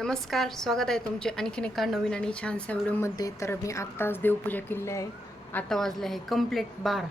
नमस्कार स्वागत आहे तुमचे आणखीन एका नवीन आणि छानशा व्हिडिओमध्ये. तर मी आत्ताच देवपूजा केली आहे. आता वाजले आहे कंप्लीट बारा.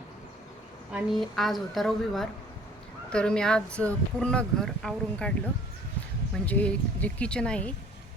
आणि आज होता रविवार. तर मी आज पूर्ण घर आवरून काढलं. म्हणजे जे किचन आहे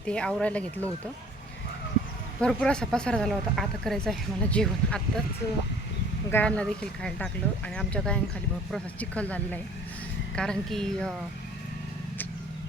ते आवरायला घेतलं होतं. भरपूर असा पसार झाला होता. आता करायचं आहे मला जेवण. आत्ताच गायांना देखील खायला टाकलं आणि आमच्या गायांखाली भरपूर असा चिखल झालेला आहे. कारण की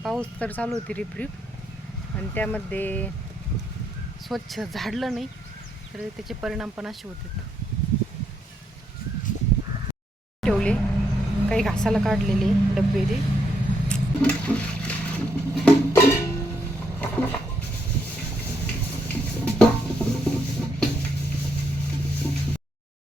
पाऊस तर चालू होती रिप रिप आणि त्यामध्ये स्वच्छ झाडलं नाही तर त्याचे परिणाम पण असे होते ठेवले काही घासाला काढलेले डब्बे ते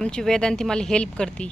आमची वेदांती मला हेल्प करते.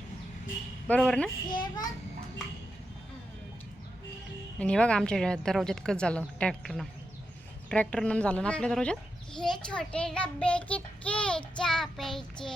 बरोबर ना? आणि बघा आमच्या दरवाज्यात कसं झालं ट्रॅक्टरनं ट्रॅक्टरनं झालं ना आपल्या दरवाज्यात हे छोटे डब्बे कितके चहा प्यायचे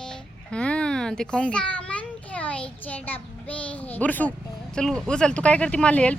हां ते खाऊन घे. सामान ठेवायचे डब्बे हे बुरसू छोटे. चल उचल तू काय करते? मला हेल्प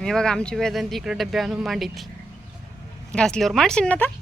मी बघा आमची वेदन इकडे डबे आणून मांडीती. घासल्यावर मांडशील ना आता?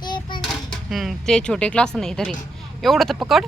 ते पण हम्म, ते छोटे क्लास नाही तरी. एवढं तर पकड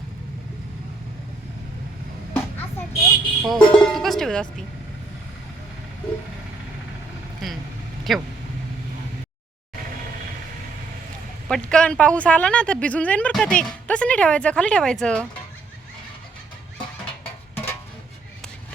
असं ते हो, हो. तू कसं ठेवत असती. ठेव. पटकन पाऊस आला ना तर भिजून जाईन बरं का ते. तसं नाही ठेवायचं खाली ठेवायचं.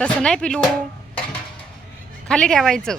तसं नाही पिलू. खाली ठेवायचं.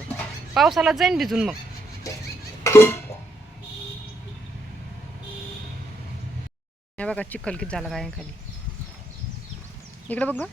पावसाला जाईन भिजून मग. बघा चिखल किती झाला काय खाली. इकडे बघ गं.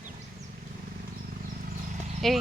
ए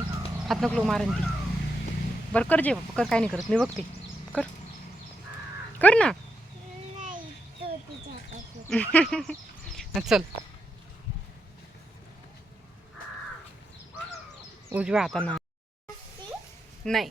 हात नकलो मारन ती बरं कर जे कर काय नाही करत. मी बघते. कर. कर ना. चल. उजव्या हाताना. नाही.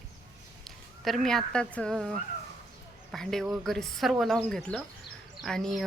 तर मी आत्ताच भांडे वगैरे सर्व लावून घेतलं आणि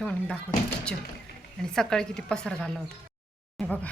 तुम्हाला दाखवते किचन आणि सकाळी किती पसार झाला होता. बघा.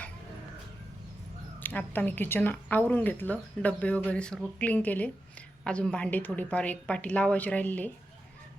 आत्ता मी किचन आवरून घेतलं. डबे वगैरे सर्व क्लीन केले. अजून भांडे थोडीफार एक पाटी लावायचे राहिलेले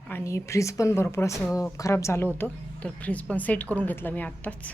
आणि फ्रीज पण भरपूर असं खराब झालं होतं. तर फ्रीज पण सेट करून घेतला मी आत्ताच.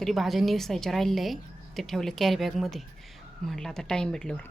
तरी भाज्या निवसायच्या राहिल्या आहे. ते ठेवले कॅरी बॅगमध्ये म्हटलं आता टाईम भेटल्यावर.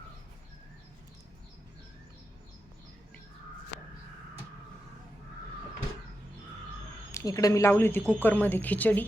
इकडं मी लावली होती कुकरमध्ये खिचडी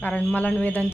कारण मला वेदांत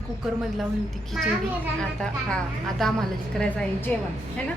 कुकरमध्ये लावली होती खिचडी. आता हा आता आम्हाला जे करायचं आहे जेवण है ना?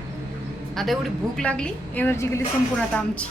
आता एवढी भूक लागली एनर्जी गेली संपूर्ण आता आमची.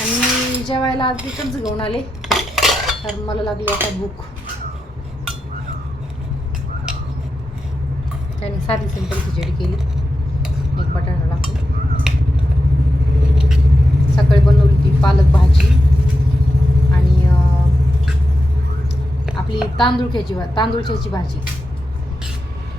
आणि जेवायला आज तिथंच घेऊन आले तर मला लागली आता भूक. त्याने साधी सिंपल खिचडी केली. एक बटाटा टाकून. सकाळी बनवली होती पालक भाजी आणि अं, आपली तांदूळक्याची भा तांदूळच्याची भाजी.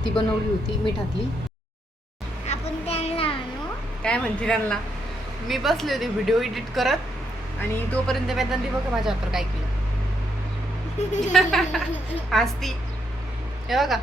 ती बनवली होती मिठातली. आपण त्यांना आणू. काय म्हणते त्यांना? मी बसले होते व्हिडिओ एडिट करत आणि तोपर्यंत वेदांती बघा माझ्या हातावर काय केलं. आज ती हे बघा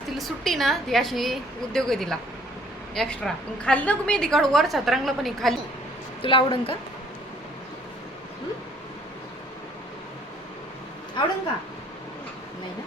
तिला सुट्टी ना ती अशी उद्योग आहे तिला. एक्स्ट्रा पण खाली नको मी तिकडं वर छत्रांगला पण आहे. खाली तुला आवडन का? आवडन का? नाही ना?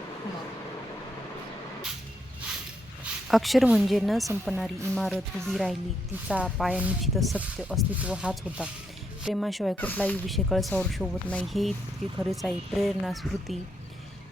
अक्षर म्हणजे न संपणारी इमारत उभी राहिली. तिचा पाया निश्चित सत्य अस्तित्व हाच होता. प्रेमाशिवाय कुठलाही विषय कळसावर शोभत नाही. हे इतके खरेच आहे. प्रेरणा स्मृती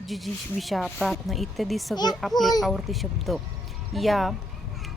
जिजिविषा प्रार्थना इत्यादी सगळे आपले आवडते शब्द. या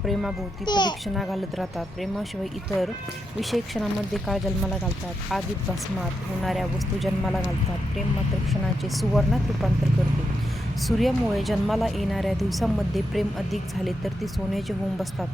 प्रेमाभोवती प्रदक्षिणा घालत राहतात. प्रेमाशिवाय इतर विषय क्षणामध्ये काळ जन्माला घालतात. आगीत भस्मात होणाऱ्या वस्तू जन्माला घालतात. प्रेम मात्र क्षणाचे सुवर्णात रूपांतर करते. सूर्यामुळे जन्माला येणाऱ्या दिवसांमध्ये प्रेम अधिक झाले तर ते सोन्याचे होऊन बसतात.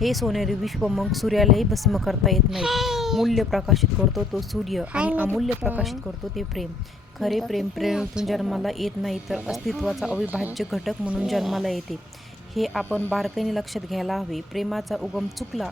हे सोनेरी विश्व मग सूर्यालाही भस्म करता येत नाही मूल्य प्रकाशित करतो तो सूर्य आणि अमूल्य प्रकाशित करतो ते प्रेम. खरे प्रेम प्रेरणेतून जन्माला येत नाही तर अस्तित्वाचा अविभाज्य घटक म्हणून जन्माला येते. हे आपण बारकाईने लक्षात घ्यायला हवे. प्रेमाचा उगम चुकला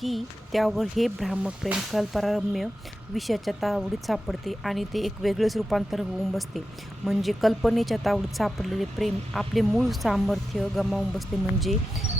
की त्यावर हे भ्रामक प्रेम कल्पनारम्य विषयाच्या तावडीत सापडते आणि ते एक वेगळेच रूपांतर होऊन बसते. म्हणजे कल्पनेच्या तावडीत सापडलेले प्रेम आपले मूळ सामर्थ्य गमावून बसते. म्हणजे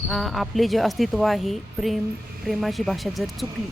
आपले जे अस्तित्व आहे प्रेम प्रेमाची भाषा जर चुकली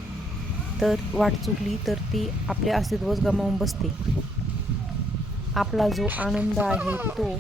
तर वाट चुकली तर ती आपले अस्तित्वच गमावून बसते. आपला जो आनंद आहे तो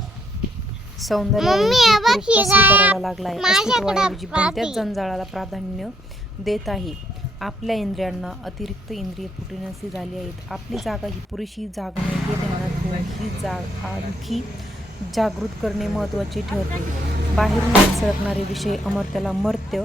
मम्मी, बघ सौंदर्य गाय करायला लागलाय. माझ्याकडं अस्तित्वाऐवजी बनत्याच. जंजाळाला प्राधान्य देत आहे आपल्या इंद्रियांना अतिरिक्त इंद्रिय फुटण्याची झाली आहेत. आपली जागा ही पुरेशी जागा नाही हे ध्यानात ही जाग आणखी जागृत करणे महत्त्वाचे ठरते. बाहेरून सरकणारे विषय अमर्त्याला मर्त्य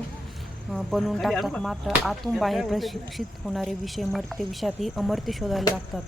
बनवून टाकतात. मात्र आतून बाहेर प्रशिक्षित होणारे विषय मर्त्य विषयातही अमर्त्य शोधायला लागतात.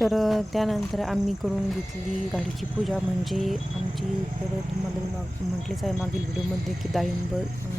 तर त्यानंतर आम्ही करून घेतली गाडीची पूजा. म्हणजे आमची तर तुम्हाला माग म्हटलेच आहे मागील व्हिडिओमध्ये की डाळिंब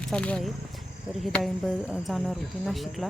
चालू आहे. तर हे डाळिंब जाणार होती नाशिकला.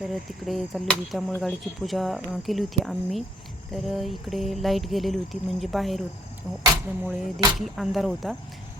तर तिकडे चालली होती. त्यामुळे गाडीची पूजा केली होती आम्ही. तर इकडे लाइट गेलेली होती. म्हणजे बाहेर होत हो, असल्यामुळे देखील अंधार होता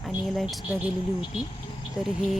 आणि लाईटसुद्धा गेलेली होती. तर हे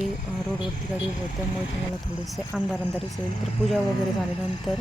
रोडवरती गाडी होती त्यामुळे तुम्हाला थोडेसे अंधार अंधारीच होईल तर पूजा वगैरे झाल्यानंतर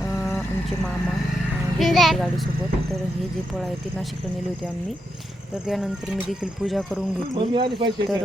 आमचे मामा होते गाडीसोबत तर हे जे फळ आहे ते नाशिकला नेले होते आम्ही. तर त्यानंतर मी देखील पूजा करून घेतली. तर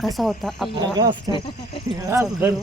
कसा होता आपला व्हिडिओ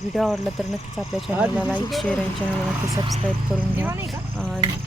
व्हिडिओ आवडला तर नक्कीच आपल्या चॅनलला लाईक शेअर आणि चॅनलला नक्की सबस्क्राईब करून घ्या.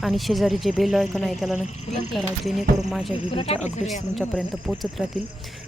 आणि- शेजारी जे बेल आयकॉन आहे त्याला नक्की क्लिक करा जेणेकरून माझ्या व्हिडिओच्या अपडेट्स तुमच्यापर्यंत पोचत राहतील.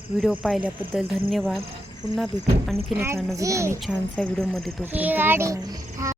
व्हिडिओ पाहिल्याबद्दल धन्यवाद. पुन्हा भेटू. आणखीन एका नवीन आणि छानसा व्हिडिओमध्ये bye.